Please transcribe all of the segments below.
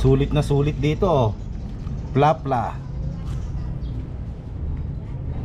Sulit na sulit dito oh. Plapla.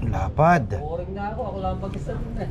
Lapad. Boring na ako, ako lang mag-isa dun eh.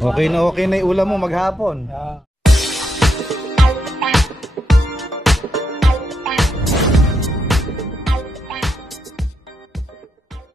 Okay na okay na yung ulam mo maghapon.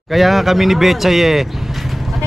Kaya nga kami ni Betchay eh.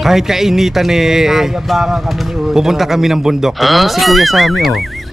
Kahit kainitan eh. Kami ni Udo. Pupunta kami ng bundok. Tingnan mo si Kuya Sammy oh.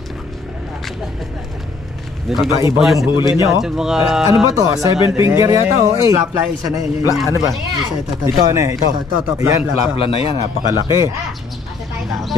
Kakaiba yung huli niya oh. Eh, Ano ba to? Seven finger yata oh. Eh. Flapla, isa na yun. Pla- ano ba? Isa, ito, ito, Ito ano eh, ito. Ito, ito, Ayan, flapla, na yan, napakalaki.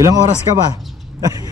Ilang oras ka ba?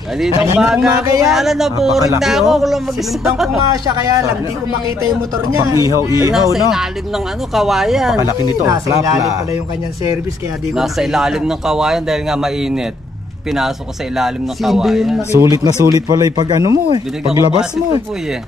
Kanina umaga yan. alam na boring na ako, oh. ako lang mag-isa. Sinundan ko nga siya kaya lang, hindi ko makita yung motor niya. Pang ihaw-ihaw Nasa no. ilalim ng ano, kawayan. Napakalaki nito, Nasa ilalim pala yung kanyang service kaya di ko Nasa ilalim ng kawayan dahil nga mainit. Pinasok ko sa ilalim ng kawayan. Sulit na sulit pala yung pag ano mo eh. Binigyan Paglabas mo. po eh.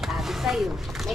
Sabi sa'yo. May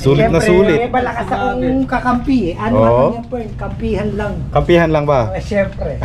Sulit na Siyempre, sulit. eh, malakas akong kakampi eh. Ano naman yan po yun, kampihan lang. Kampihan lang ba? Eh, siyempre.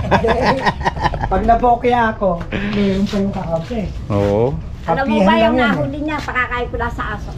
Pag nabokya ako, meron pa yung kakampi. Oo. Alam mo ba lang yung eh. nahuli niya? Pakakain ko lang sa aso.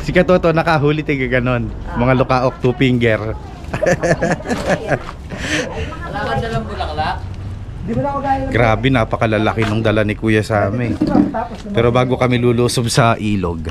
Si Katoto nakahuli tiga ganon. Mga lukaok two finger. Wala ka dalang bulaklak? Di ba na ako gaya ng- Grabe napakalalaki nung dala ni Kuya sa amin. Pero bago kami lulusob sa ilog.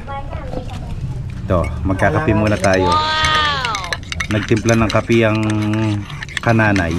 Ito, magkakape muna tayo. Nagtimpla ng kape ang kananay.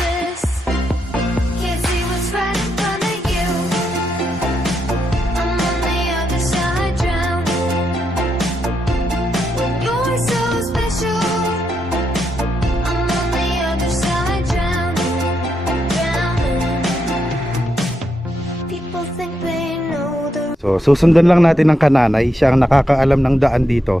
So susundan lang natin ng kananay. Siya ang nakakaalam ng daan dito.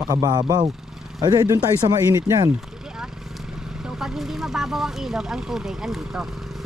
Pakababaw. Ay, doon tayo sa mainit niyan. Hindi ah. So pag hindi mababaw ang ilog, ang tubig andito.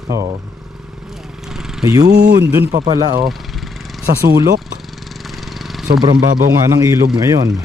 Oo. Yeah. Ayun, dun pa pala oh. Sa sulok. Sobrang babaw nga ng ilog ngayon.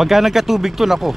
Pagka nagkatubig to nako,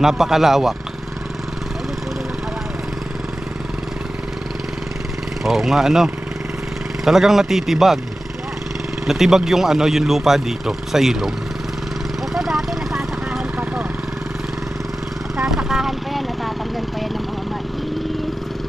napakalawak. Ayun yung puno ng kawayan. Oo nga ano. Talagang natitibag. Yeah. Natibag yung ano, yung lupa dito sa ilog. Ito dati nasasakahan pa to. Nasasakahan pa yan, natatanggal pa yan ng mga mais.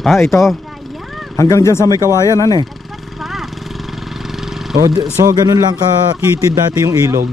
Ah, ito. Hanggang dyan sa may kawayan ano eh. nagpas pa. O, d- so ganun lang kakitid dati yung ilog.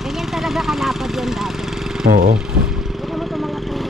Ganyan talaga kalapad yan dati. Oo. Tignan mo itong mga puno.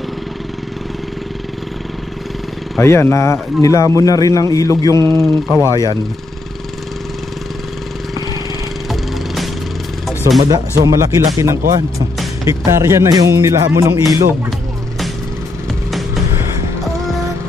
Ayan, na, nilamon na rin ng ilog yung kawayan. So, mada, so malaki-laki ng kuwan. Hektarya na yung nilamon ng ilog.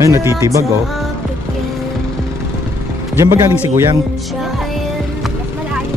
Ay, natitibag oh. Diyan ba galing si Kuyang? Mas malayo.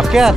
I've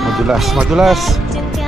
Madulas, madulas.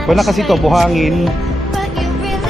Wala kasi to, buhangin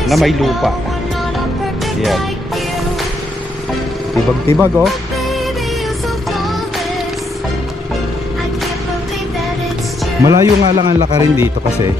na may lupa. Yan. Tibag-tibag oh. Malayo nga lang ang lakarin dito kasi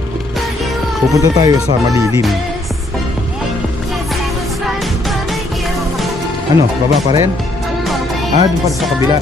pupunta tayo sa malilim. Ano, baba pa rin? Ah, dun pa other sa kabila.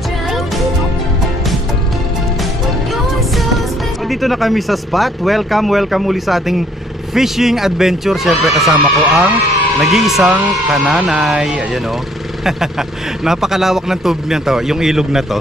nandito na kami sa spot. Welcome, welcome uli sa ating fishing adventure. Siyempre kasama ko ang nag-iisang kananay. Ayan o. Napakalawak ng tubig na to, yung ilog na to.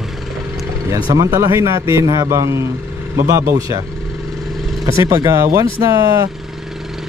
Yan, samantalahin natin habang mababaw siya. Kasi pag ah, once na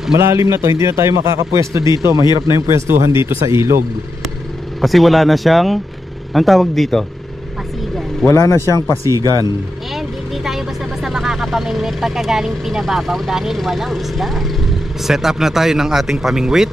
malalim na to, hindi na tayo makakapwesto dito. Mahirap na yung pwestuhan dito sa ilog. Kasi wala na siyang, ang tawag dito? Pasigan. Wala na siyang pasigan. And hindi tayo basta-basta makakapamingwit pagkagaling pinababaw dahil walang isda. Set up na tayo ng ating pamingwit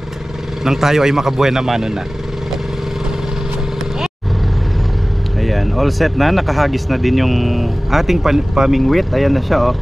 nang tayo ay makabuhay na mano na. Ayan, all set na. Nakahagis na din yung ating pamingwit. Ayan na siya, oh.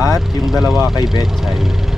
At yung dalawa kay Betchay.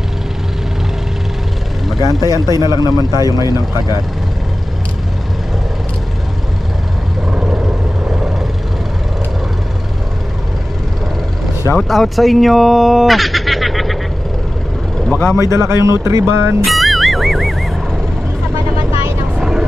Mag-antay-antay na lang naman tayo ngayon ng kagat. Shout out sa inyo! Baka may dala kayong Nutriban. Isa pa naman tayo ng sulo.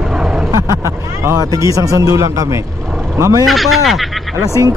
Oh, tigisang sundo lang kami. Mamaya pa, alas 5.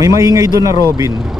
May maingay doon na Robin.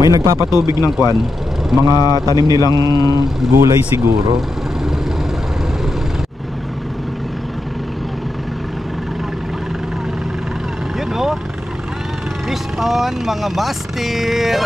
May nagpapatubig ng kwan. Mga tanim nilang gulay siguro. Yun oh. Fish on mga master.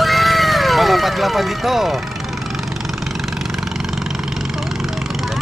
Mga padlapad dito.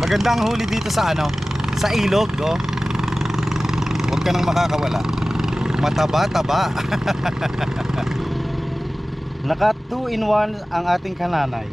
Magandang huli dito sa ano? Sa ilog, oh. Huwag ka nang makakawala. Mataba-taba. Naka 2 in 1 ang ating kananay.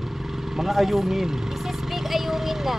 Mga ayungin. This is big ayungin na.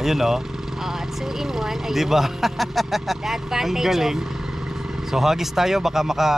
Ayun oh. Ah, two in one ayungin. Di ba? The Ang advantage galing. of... So hagis tayo baka maka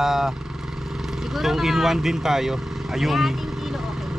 Siguro 2 in 1 din tayo. Ayungin. Kalahating kilo okay.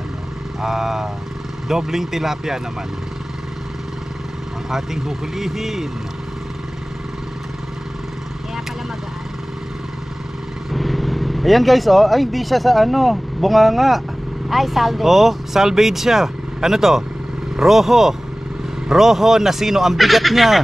Ano? Ah, dobling tilapia naman. Ang ating huhulihin. Kaya pala magaan. Ayan guys, oh, ay hindi siya sa ano, bunganga. Ay, salve. Oh, salvage siya. Ano to? Roho. Roho na sino ang bigat niya.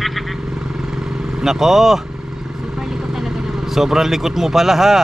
Nako, Super likod talaga naman. sobrang likot mo pala ha.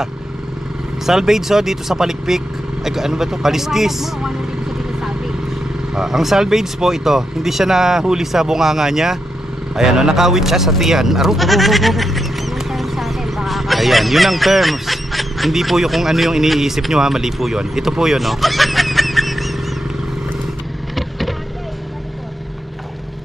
Salvage so dito sa palikpik. Ay, ano ba to? Mo salvage. Ah, ang salvage po ito, hindi siya nahuli sa bunganga niya. Ayan, oh, nakawit siya sa tiyan. Aru, aru, aru, aru. Ayan, yun ang terms. Hindi po yung kung ano yung iniisip nyo ha, mali po yun. Ito po yun, no?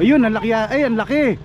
Ayun, ang laki, ah. ay, ang laki.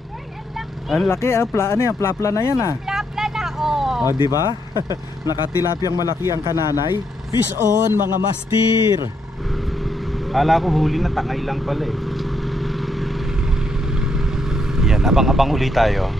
Ang laki, ah, pla, ano yan, plapla na yan, ah. Plapla na, oh. O, di ba? Nakatilapyang malaki ang kananay. Fish on, mga mastir. Kala ko huli na tangay lang pala eh. Yan, abang-abang uli tayo.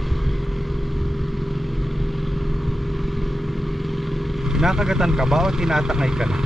Kinakagatan ka ba o tinatangay ka na?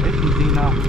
Ay, hindi na ako.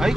Ay,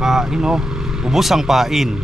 kain oh. Ubus ang pain.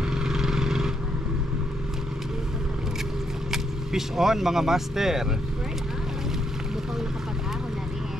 Fish on mga master. Rin.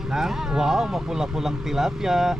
Nang, wow, mapula-pulang tilapia.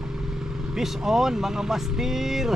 Fish on mga master.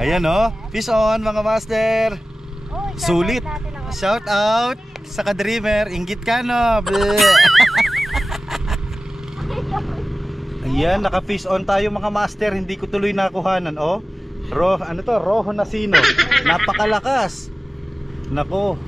Ayan oh, fish on mga master. Shoutout Sulit. Shout out sa ka-dreamer. Inggit ka no. Ayan, naka-fish on tayo mga master. Hindi ko tuloy nakuhanan. Oh, ro, ano to? Roho na sino? Napakalakas. Nako.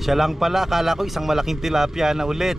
Siya lang pala. Akala ko isang malaking tilapia na ulit.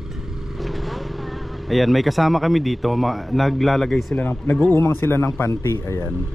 Ayan, may kasama kami dito. Ma- naglalagay sila ng nag-uumang sila ng panty. Ayan.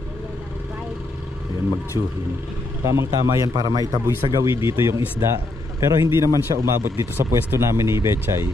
Ayan, magtsuhin. Tamang-tama yan para maitaboy sa gawi dito yung isda. Pero hindi naman siya umabot dito sa pwesto namin ni Betchay.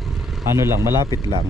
Ano lang, malapit lang.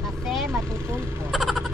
Kasi matutulpo.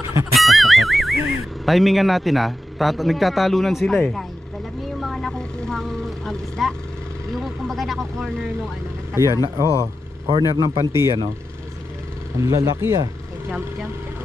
Timingan natin ah. Tat- nagtatalunan sila eh. Alam niyo yung mga nakukuhang um, isda? Yung kumbaga nako-corner nung ano. nagtatalo. Ayan, na, oo. Corner ng panty ano. Ang lalaki ah. Jump, jump, jump.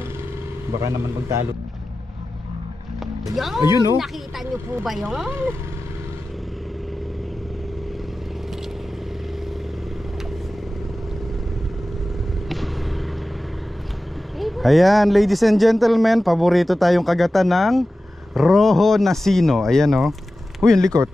Baka naman magtalo. Yun! Ayun, oh. Nakita niyo po ba yun? Ayan, ladies and gentlemen, paborito tayong kagatan ng Rojo Nasino. Ayan oh. Uy, ang likot.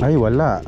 Ay, wala.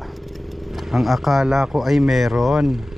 Ang akala ko ay meron.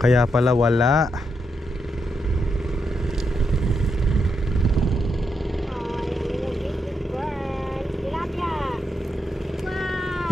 Kaya pala wala.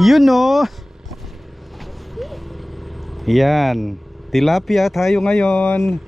You know. Yan. Tilapia tayo ngayon.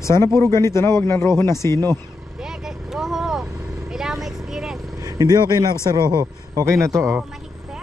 Sana puro ganito na, wag ng roho na sino. Yeah, roho. Kailangan mo experience. Hindi okay na ako sa roho. Okay na to oh.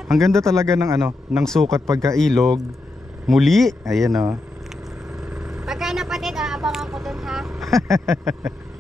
Ang ganda talaga ng ano, ng sukat pagka ilog. Muli, ayan oh. Pagka napatid, aabangan ko dun ha.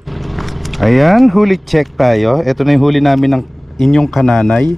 Ayan, huli check tayo. Ito na yung huli namin ng inyong kananay.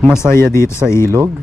Masaya dito sa ilog.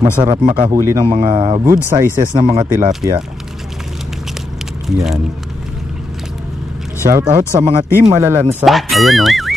Masarap makahuli ng mga good sizes ng mga tilapia. Yan. Shout out sa mga team malalansa. Ayan oh.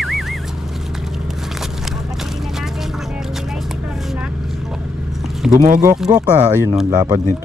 Gumogok-gok ah. Ayun oh, lapad nito.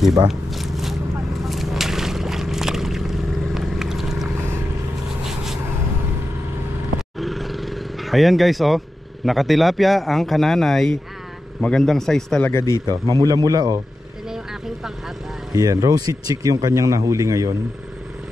Diba? Ayan guys oh. Nakatilapia ang kananay. Magandang size talaga dito. Mamula-mula oh. ito na yung aking pang-aba. Ayan, rosy chick yung kanyang nahuli ngayon.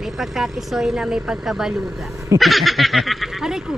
May pagkatisoy na may pagkabaluga. Aray ko.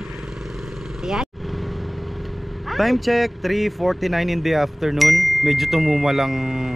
Time check, 3.49 in the afternoon. Medyo tumuma lang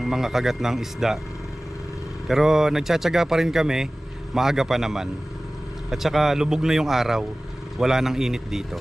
mga kagat ng isda. Pero nagtsatsaga pa rin kami. Maaga pa naman. At saka lubog na yung araw. Wala nang init dito.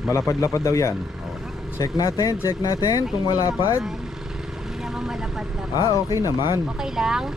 Malapad-lapad daw yan. Oh. Check natin, check natin kung malapad. Hindi naman malapad na. Ah, okay naman. Okay lang.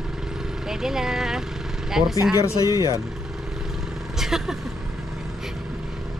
Pwede na. Four finger sa'yo yan.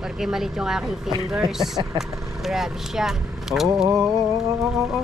Porque malit yung aking fingers. Grabe siya. Oo, oo, oo, oo, oo, oo, oo.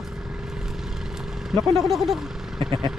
Naku, naku, naku, naku.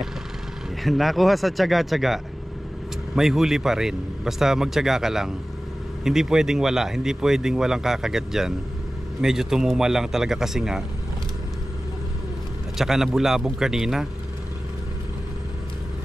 Nakuha sa tsaga-tsaga. May huli pa rin. Basta magtsaga ka lang. Hindi pwedeng wala. Hindi pwedeng walang kakagat dyan. Medyo tumuma lang talaga kasi nga. At saka nabulabog kanina.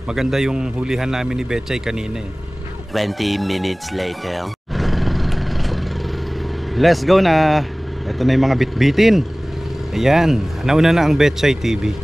Maganda yung hulihan namin ni Betchay kanina eh. 20 minutes later. Let's go na. Ito na yung mga bitbitin. Ayan, nauna na ang Betchay TV.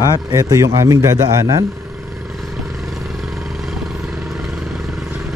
At ito yung aming dadaanan.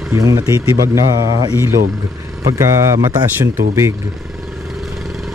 Yung natitibag na ilog pagka mataas yung tubig.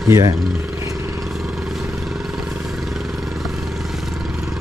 Yan.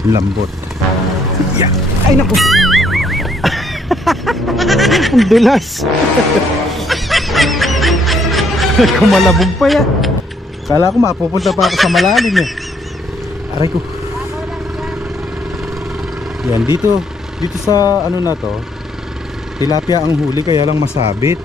Lambot. Yan. Ay naku. ang dulas. Kumalabog pa yan. Kala ko mapupunta pa ako sa malalim eh. Aray ko. Yan dito. Dito sa ano na to. Tilapia ang huli kaya lang masabit.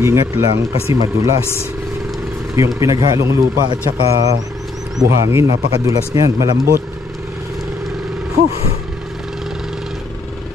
Ingat lang kasi madulas. Yung pinaghalong lupa at saka buhangin napakadulas niyan, malambot. Whew.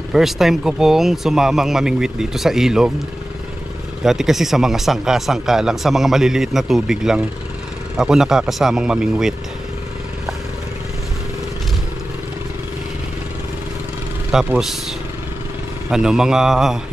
First time ko pong sumamang mamingwit dito sa ilog. Dati kasi sa mga sangka-sangka lang, sa mga maliliit na tubig lang ako nakakasamang mamingwit. Tapos ano mga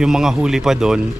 yung mga huli pa doon,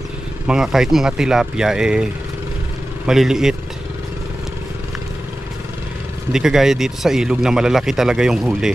mga kahit mga tilapia eh maliliit. Hindi kagaya dito sa ilog na malalaki talaga yung huli.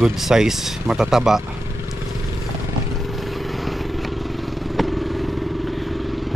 Good size, matataba.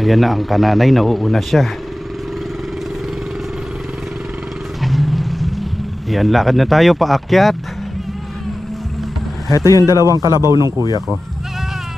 Ayan na ang kananay, nauuna siya. Ayan, lakad na tayo paakyat. Ito yung dalawang kalabaw ng kuya ko.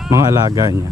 Mga alaga niya.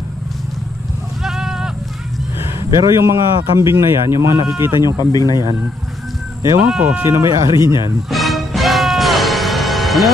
Pero yung mga kambing na yan, yung mga nakikita niyong kambing na yan, ewan ko, sino may ari niyan. Ano?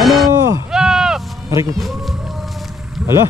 Ano? Aray ko. Hala,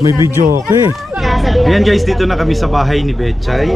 may video okay. Ayan guys, dito na kami sa bahay ni Betchay.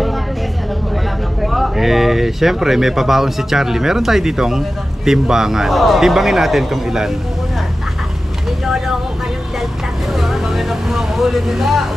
Eh, syempre may pabaon si Charlie. Meron tayo ditong timbangan. Timbangin natin kung ilan. Nilolo ko ka ng daltat ko. huli nila.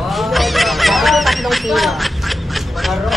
Oh, ang dami. Tatlong kilo.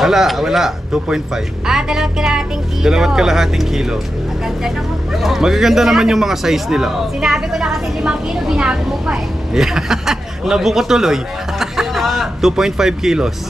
Wala, wala. 2.5. Ah, dalawat kalahating kilo. Dalawat kalahating kilo. Ang ganda naman pala. Magaganda naman yung mga size nila. oh. Sinabi ko na kasi limang kilo, binago mo pa eh. Yeah. Nabuko tuloy. 2.5 kilos.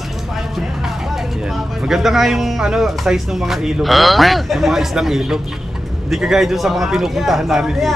Yan. Maganda nga yung ano size ng mga ilog. Ng mga isdang ilog. Hindi kagaya dun sa mga pinupuntahan namin dito.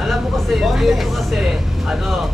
Alam mo kasi, dito kasi, ano,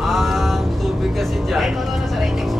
ang tubig kasi dyan. Sa maagos.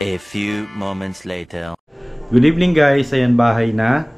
A few moments later. Good evening guys, ayan bahay na.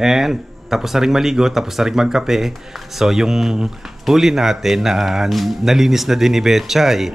And tapos na rin maligo, tapos na rin magkape. So yung huli natin na nalinis na din ni Betchay.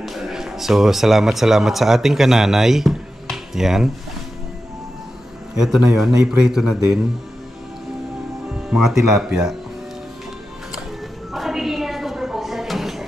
So salamat salamat sa ating kananay. Yan. Ito na yon, naiprito na din. Mga tilapia.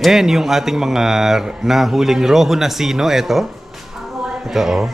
And yung ating mga nahuling roho na sino, ito. Ito oh.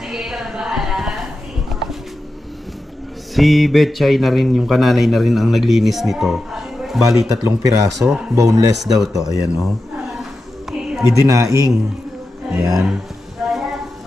Si Betchay na rin, yung kananay na rin ang naglinis nito. Bali tatlong piraso, boneless daw to. Ayan oh. Idinaing. Ayan.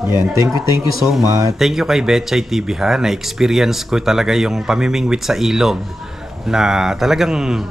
Ayan, thank you, thank you so much. Thank you kay Betchay TV ha. Na-experience ko talaga yung pamimingwit sa ilog. Na talagang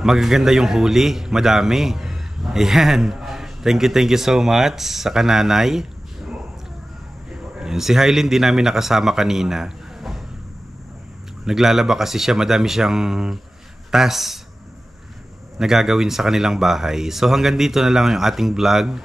magaganda yung huli. Madami. Ayan. Thank you, thank you so much sa kananay. Ayan, si Hylin di namin nakasama kanina. Naglalaba kasi siya, madami siyang task na gagawin sa kanilang bahay. So hanggang dito na lang yung ating vlog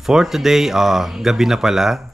for today. Ah, gabi na pala.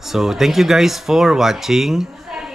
So thank you guys for watching.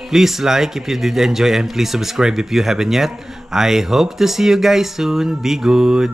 Please like if you did enjoy and please subscribe if you haven't yet. I hope to see you guys soon. Be good.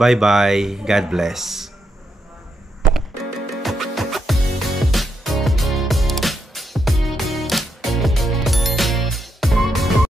Bye bye. God bless.